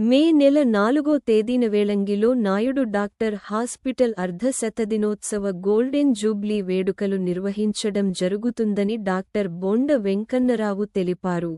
మే నెల నాలుగో తేదీన వేళంగిలో నాయుడు డాక్టర్ హాస్పిటల్ అర్ధశతదినోత్సవ గోల్డెన్ జూబ్లీ వేడుకలు నిర్వహించడం జరుగుతుందని డాక్టర్ బొండ వెంకన్నరావు తెలిపారు.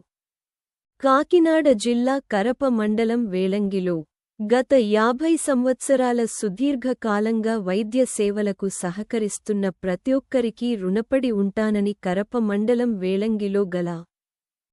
కాకినాడ జిల్లా కరప మండలం వేళంగిలో గత యాభై సంవత్సరాల సుదీర్ఘ కాలంగా వైద్య సేవలకు సహకరిస్తున్న ప్రతి ఒక్కరికీ రుణపడి ఉంటానని కరప మండలం వేళంగిలో గల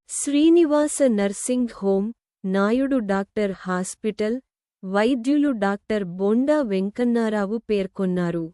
Srinivasa nursing home Naidu doctor hospital వైద్యులు డాక్టర్ బొండా వెంకన్నారావు పేర్కొన్నారు.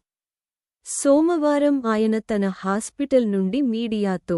సోమవారం ఆయన తన హాస్పిటల్ నుండి మీడియాతో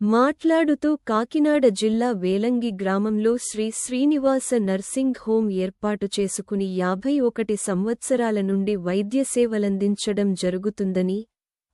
మాట్లాడుతూ కాకినాడ జిల్లా వేలంగి గ్రామంలో శ్రీ శ్రీనివాస నర్సింగ్ హోం ఏర్పాటు చేసుకుని యాభై ఒకటి సంవత్సరాల నుండి వైద్య సేవలందించడం జరుగుతుందని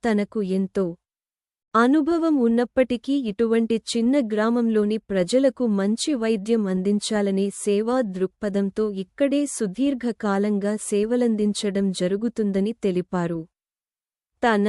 తనకు ఎంతో అనుభవం ఉన్నప్పటికీ ఇటువంటి చిన్న గ్రామంలోని ప్రజలకు మంచి వైద్యం అందించాలనే సేవా దృక్పథంతో ఇక్కడే సుదీర్ఘకాలంగా సేవలందించడం జరుగుతుందని తెలిపారు. తన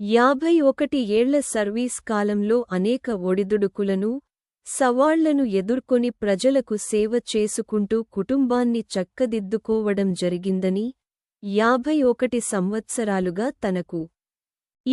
యాభై ఒకటి ఏళ్ళ సర్వీస్ కాలంలో అనేక ఒడిదుడుకులను సవాళ్ళను ఎదుర్కొని ప్రజలకు సేవ చేసుకుంటూ కుటుంబాన్ని చక్కదిద్దుకోవడం జరిగిందని యాభై ఒకటి సంవత్సరాలుగా తనకు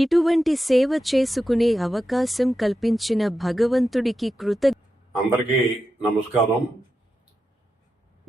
ఇటువంటి సేవ చేసుకునే అవకాశం కల్పించిన భగవంతుడికి కృత అందరికీ నమస్కారం.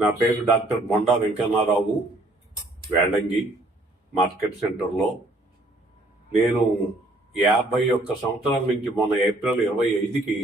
నా పేరు డాక్టర్ బొండా వెంకన్నారావు వేడంగి మార్కెట్ సెంటర్లో. నేను యాభై ఒక్క సంవత్సరాల నుంచి మొన్న ఏప్రిల్ ఇరవై ఐదుకి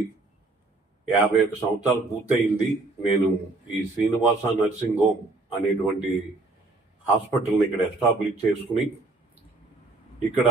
యాభై ఒక్క సంవత్సరాలు పూర్తయింది. నేను ఈ శ్రీనివాస నర్సింగ్ హోమ్ అనేటువంటి హాస్పిటల్ని ఇక్కడ ఎస్టాబ్లిష్ చేసుకుని ఇక్కడ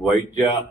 వైద్య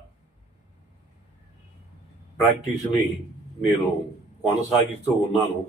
ప్రాక్టీస్ని నేను కొనసాగిస్తూ ఉన్నాను.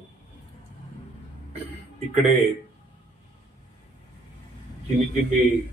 ఇక్కడే చిన్ని చిన్ని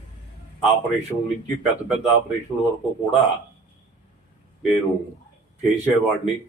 ఆపరేషన్ల నుంచి పెద్ద పెద్ద ఆపరేషన్ల వరకు కూడా నేను చేసేవాడిని.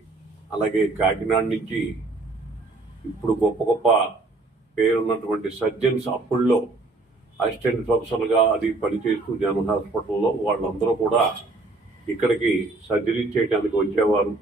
అలాగే కాకినాడ నుంచి ఇప్పుడు గొప్ప గొప్ప పేరున్నటువంటి సర్జన్స్ అప్పుల్లో అసిస్టెంట్ ప్రొఫెసర్గా అది పనిచేస్తూ జనరల్ హాస్పిటల్లో వాళ్ళందరూ కూడా ఇక్కడికి సర్జరీ చేయడానికి వచ్చేవారు.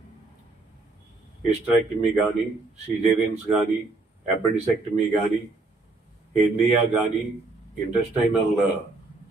హిస్టరెక్టమీ కానీ సిజేరియన్స్ కానీ అపెండిసెక్టమీ కానీ హెర్నియా కానీ ఇంటెస్టైనల్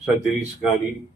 సర్జరీస్ కానీ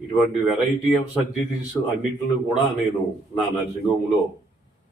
ఇటువంటి వెరైటీ ఆఫ్ సర్జరీస్ అన్నింటిని కూడా నేను నా నర్సింగ్ హోమ్లో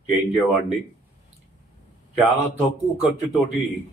చేయించేవాడిని. చాలా తక్కువ ఖర్చుతోటి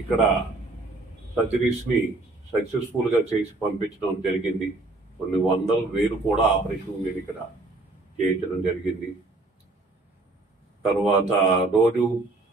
ఇక్కడ సర్జరీస్ని సక్సెస్ఫుల్గా చేసి పంపించడం జరిగింది. కొన్ని వందల వేలు కూడా ఆపరేషన్ నేను ఇక్కడ చేయించడం జరిగింది. తర్వాత రోజు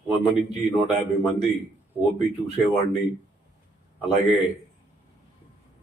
వంద నుంచి నూట యాభై మంది ఓపీ చూసేవాడిని. అలాగే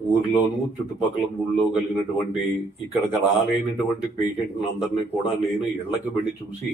ఊర్లోనూ చుట్టుపక్కల ఊళ్ళో కలిగినటువంటి ఇక్కడికి రాలేనటువంటి పేషెంట్ని అందరినీ కూడా నేను ఇళ్ళకు వెళ్ళి చూసి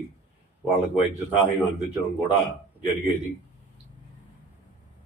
వాళ్ళకి వైద్య సహాయం అందించడం కూడా జరిగేది.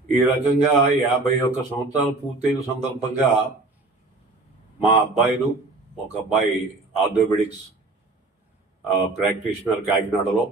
ఈ రకంగా యాభై ఒక్క సంవత్సరాలు పూర్తయిన సందర్భంగా మా అబ్బాయిను ఒక అబ్బాయి ఆర్థోపెడిక్స్ ప్రాక్టీషనర్ కాకినాడలో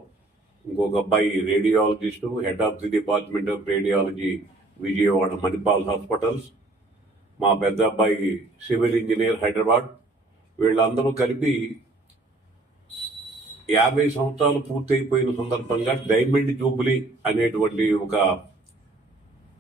ఇంకొక అబ్బాయి radiologist head of the department of radiology Vijayawada Manipal hospitals. మా పెద్ద అబ్బాయి సివిల్ ఇంజనీర్ హైదరాబాద్. వీళ్ళందరూ కలిపి యాభై సంవత్సరాలు పూర్తయిపోయిన సందర్భంగా డైమండ్ జూబ్లీ అనేటువంటి ఒక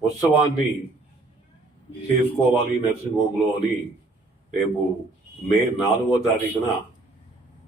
ఉత్సవాన్ని చేసుకోవాలి నర్సింగ్ హోమ్లో అని రేపు మే నాలుగో తారీఖున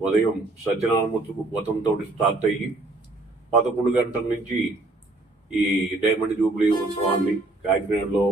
ఉదయం సత్యనారాయణమూర్తి వ్రతంతో స్టార్ట్ అయ్యి పదకొండు గంటల నుంచి ఈ డైమండ్ జూబ్లీ ఉత్సవాన్ని కాకినాడలో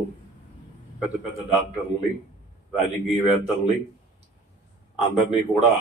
పెద్ద పెద్ద డాక్టర్లని రాజకీయవేత్తల్ని అందరినీ కూడా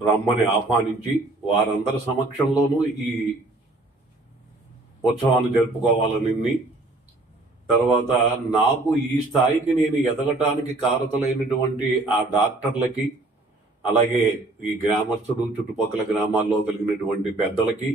రమ్మని ఆహ్వానించి వారందరి సమక్షంలోనూ ఈ ఉత్సవాన్ని జరుపుకోవాలని తర్వాత నాకు ఈ స్థాయికి నేను ఎదగటానికి కారకులైనటువంటి ఆ డాక్టర్లకి అలాగే ఈ గ్రామస్తులు చుట్టుపక్కల గ్రామాల్లో కలిగినటువంటి పెద్దలకి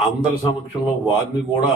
అందరి సమక్షంలో వారిని కూడా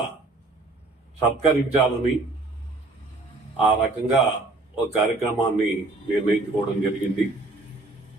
సత్కరించాలని ఆ రకంగా ఒక కార్యక్రమాన్ని నిర్ణయించుకోవడం జరిగింది.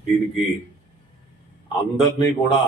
దీనికి అందరినీ కూడా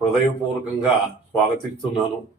హృదయపూర్వకంగా స్వాగతిస్తున్నాను.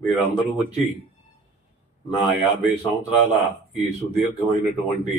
మీరందరూ వచ్చి నా యాభై సంవత్సరాల ఈ సుదీర్ఘమైనటువంటి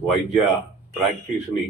వైద్య ప్రాక్టీస్ని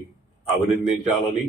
అభినందించాలని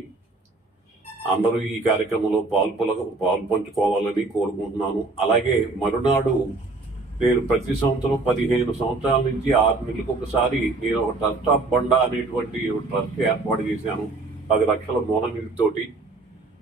అందరూ ఈ కార్యక్రమంలో పాల్పొల పాల్పంచుకోవాలని కోరుకుంటున్నాను. అలాగే మరునాడు నేను ప్రతి సంవత్సరం పదిహేను సంవత్సరాల నుంచి ఆరు నెలలకు ఒకసారి నేను ఒక ట్రస్ట్ ఆఫ్ బండా అనేటువంటి ట్రస్ట్ ఏర్పాటు చేశాను. పది లక్షల మూల నిధితోటి.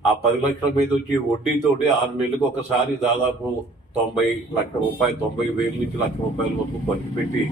ఆ పది లక్షల మీద వచ్చి వడ్డీతోటి ఆరు నెలలకు ఒకసారి దాదాపు తొంభై లక్ష రూపాయలు తొంభై వేల నుంచి లక్ష రూపాయల వరకు ఖర్చు పెట్టి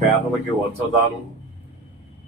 పేదలకి వస్త్రదానం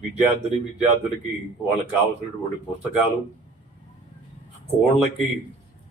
విద్యార్థిని విద్యార్థులకి వాళ్ళకి కావాల్సినటువంటి పుస్తకాలు స్కూళ్ళకి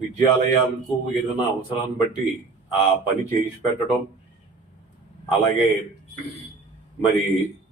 విద్యాలయాలకు ఏదైనా అవసరాన్ని బట్టి ఆ పని చేసి పెట్టడం అలాగే మరి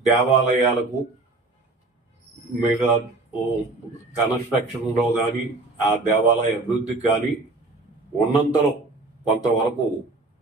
దేవాలయాలకు మిగతా కన్స్ట్రక్షన్లో కానీ ఆ దేవాలయ అభివృద్ధికి కానీ ఉన్నంతలో కొంతవరకు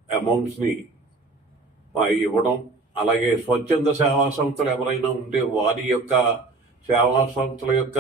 అమౌంట్స్ని ఇవ్వడం అలాగే స్వచ్ఛంద సేవా సంస్థలు ఎవరైనా ఉంటే వారి యొక్క సేవా సంస్థల యొక్క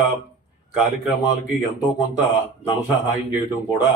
కార్యక్రమాలకి ఎంతో కొంత ధన సహాయం చేయడం కూడా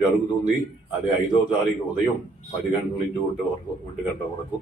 జరుగుతుంది. అది ఐదో తారీఖు ఉదయం పది గంటల నుంచి ఒంటి వరకు ఒంటి గంట వరకు.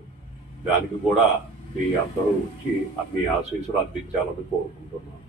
దానికి కూడా మీ అందరూ వచ్చి మీ ఆశీస్సులు అందించాలని కోరుకుంటున్నాను.